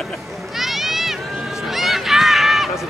Doesn't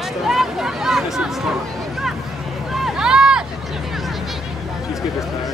start. Doesn't start. She's good as that.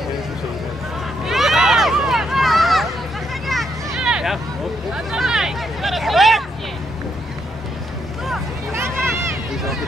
Yeah. Oh, he's off the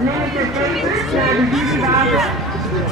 Number 33,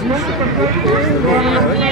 Number 33,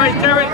track. Run out. Carry, carry.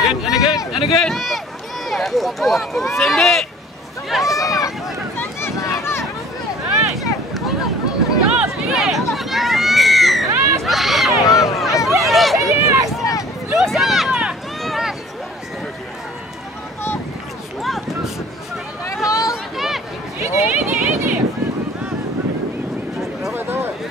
And again, and again, and again. Send it.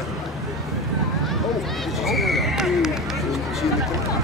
Yeah. Oh, did you see that? Is she in the car?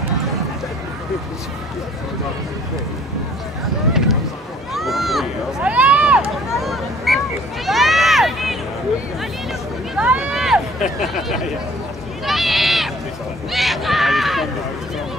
yeah.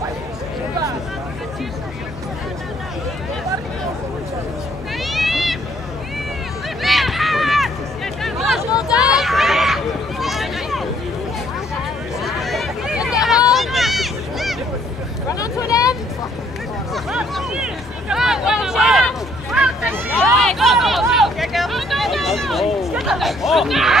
Oh!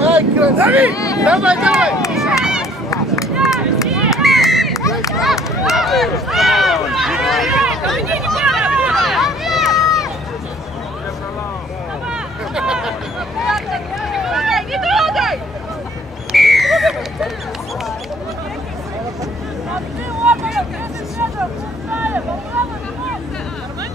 Ай, красавец! Давай, давай! Давай!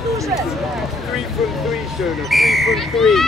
Three from three, Shona. Three from three.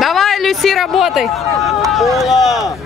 Давай, Люси, работай. Пола!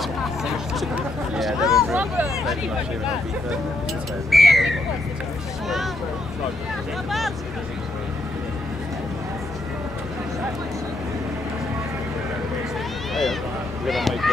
Хорош! We're gonna make a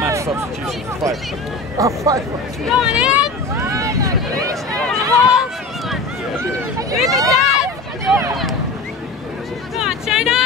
mass substitution for five. Going in! Keep it down! Come on, China!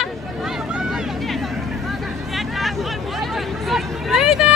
Leave it!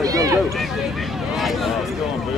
Go, go, go. Oh, it's gone, Boo.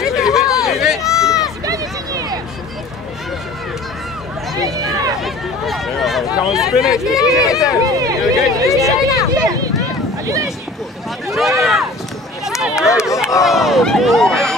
Leave it, leave it. Come on, spin it. Spin it there. You're good. Try it. Oh, boy.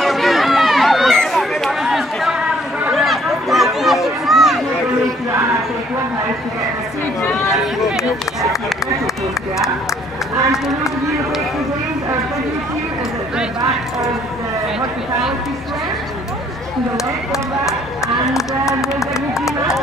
Good job. And for those of you who are today, uh, pregnancy is at the back of the hospitality square, to the left of that, and um, we'll get with you now.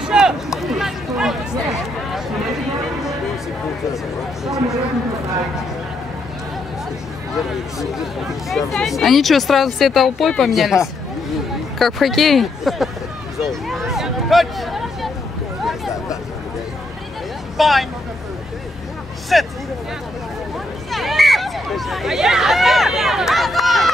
So, yes. Они что, сразу все толпой поменялись? Как в хоккее? Fine. Sit.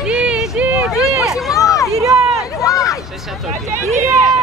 Иди, иди, иди! Вперед! Вперед!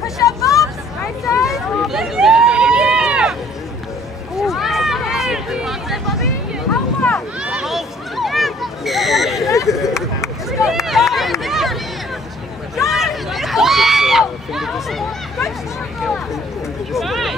Push up, bumps! Right side!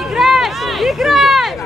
Играй! Играй!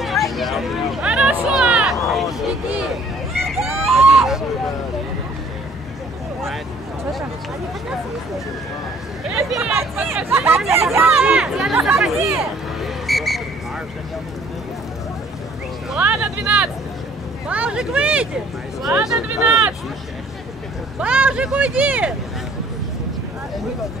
Yeah!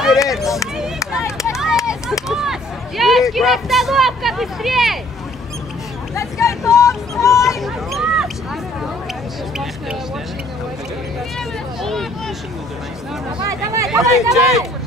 Кирилл! Здесь, Кирилл, остановка, быстрее! Давай, давай, давай, давай!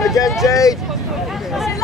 Again, Jade.